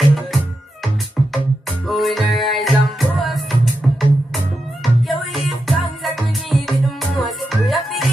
Yeah, we give thanks like we need the most. We have to